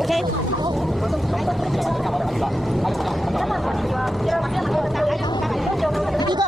오케이. 이거.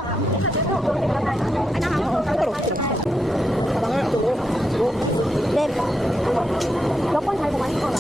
네. 몇 번 잘 보고 하니까.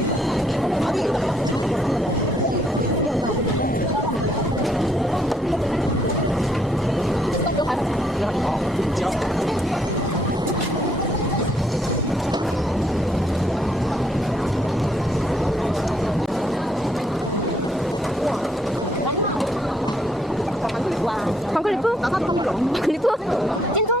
와. 방클리프? 나사도 방클리프. 방클리프? 찐통?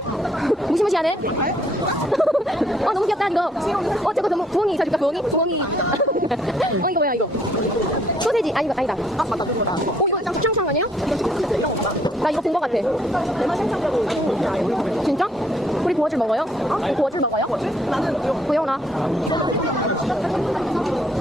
무시무시하네. 어 너무 귀엽다 이거. 어 저거 너무 부엉이 사줄까 부엉이? 부엉이. 어 이거 뭐야 이거? 소세지 아니 이거 아니다. 아 맞다 이거다. 어 이거 짱 창창 아니야? 나 이거 본 거 같아. 진짜? 우리 도어줄 먹어요? 어? 도어줄 먹어요? 나는 고영아.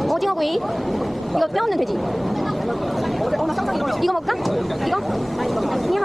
오징어 구이. 이거 뼈 없는 돼지. 이거 먹을까? 이거? 안녕.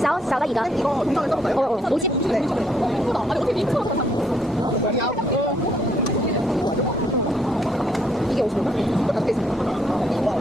샤워, 샤워 이거. 이거 어어 어, 뭐지? 네. 예쁘다. 아니, 어떻게 미쳐. 이게 50원? 이거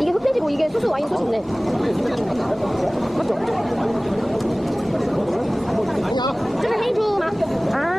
이게 흑돼지고 이게 소스 와인 소스네. 맞죠? 아니야. 저는 해주마. 아.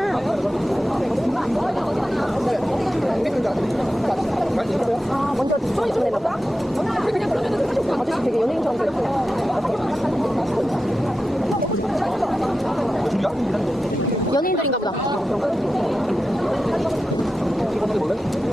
연예인들인가 보다.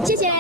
谢谢.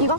이거?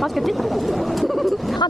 맛있겠지? 아,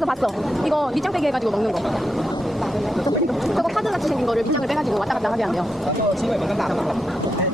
나 이거 유튜브에서 봤어. 이거 밑장 빼기 해가지고 먹는 거. 저거 카드같이 생긴 거를 밑장을 빼가지고 왔다 갔다 하게 한대요. 七位门跟大的嘛，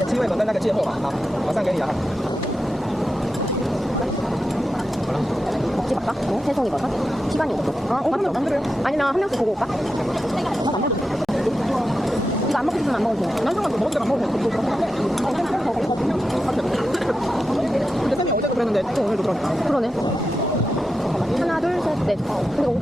七位门跟那个芥末嘛，好，马上给你了。 먹지 말까? 뭐? 세송이 버섯? 시간이 없어. 아, 어, 맞죠? 아니면 한 명씩 보고 올까? 이거 안 먹고 싶으면 안 먹어도 돼. 난 상관없어. 먹을 때만 먹으면 돼. 근데 쌤이 어제도 그랬는데 또 오늘도 그러니까. 그러네. 셋, 넷. 근데 오,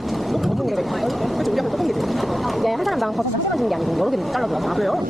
너무 오래 돼. 그치, 우리가 조금 되지. 이게 한 사람당 버섯 한 개만 주는 게 아니고 여러 개 잘라줘. 아, 그래요?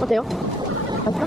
어때요? 맛있어?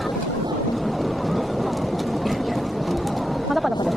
바삭바삭하죠?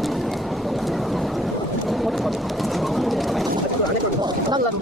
나도 나도.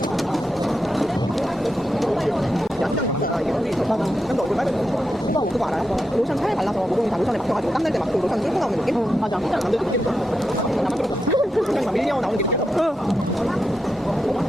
아, 이게 우리 맞아. 근데 얼굴 빨개져. 오빠 그거 알아요? 로션 차에 발라서 모공이 다 로션에 막혀가지고 땀날 때막 그 로션 뚫고 나오는 느낌? 응, 맞아. 진짜 남들 느낌? 나만 들었어. 그냥 막 밀려 나오는 느낌. 응.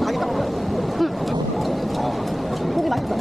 맛있다. 고기 맛있어.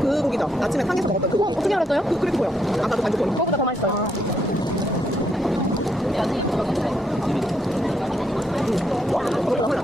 그 고기죠. 아침에 상에서 먹었던 그 어, 고기. 어떻게 알았어요? 그, 그렇게 보여. 아까도 반죽 보니까. 그거보다 더 맛있어요.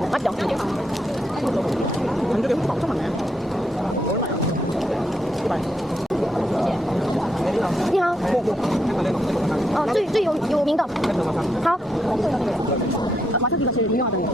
맞죠? 반죽에 호수가 엄청 많네. 제발. 你好， 뭐, 갑자기 요, 요 민감. 사? 와사비가 제일 유명하다네요.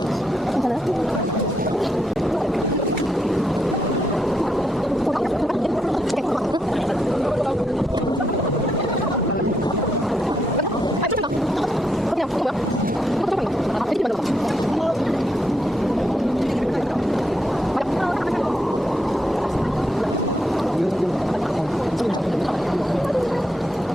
괜찮아요?